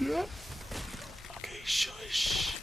Yeah. Okay, shush.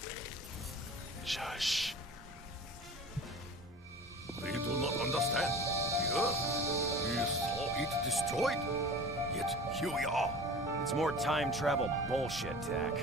Shush. They do not understand. The Earth, we saw it destroyed. Yet here we are. It's more time travel bullshit, Tech.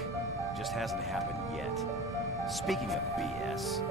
Just hasn't happened yet. Speaking of BS.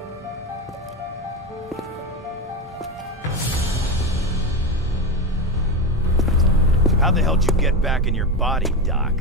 How the hell'd you get back in your body, Doc?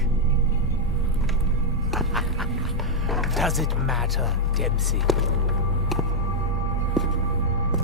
Does it matter, Dempsey?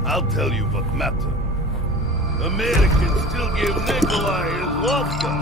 I'll tell you what matter. Americans still give Nikolai his vodka.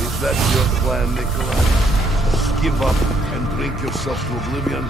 Is that your plan, Nikolai? Give up and drink yourself to oblivion?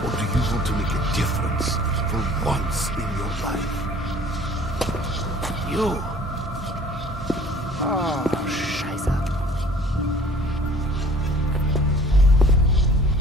Or do you want to make a difference for once in your life? You.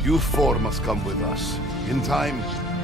You four must come with us. In time,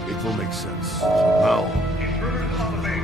it will make sense. Now, Intruders on the base.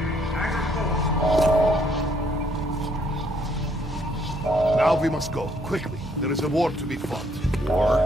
Now we must go, quickly. There is a war to be fought. War?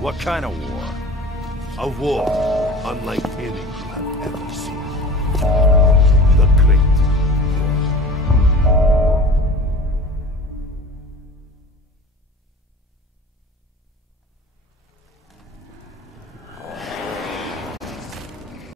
What kind of war? A war unlike any you have ever seen. The